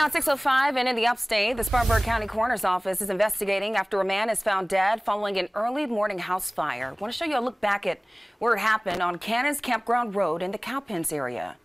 Now at 6.05 and in the upstate, the Spartanburg County Coroner's Office is investigating after a man is found dead following an early morning house fire. I want to show you a look back at where it happened on Cannons Campground Road in the Cowpens area.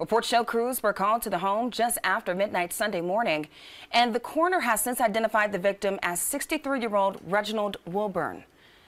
Reports show crews were called to the home just after midnight Sunday morning, and the coroner has since identified the victim as 63-year-old Reginald Wilburn.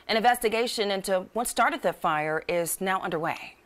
An investigation into what started the fire is now underway.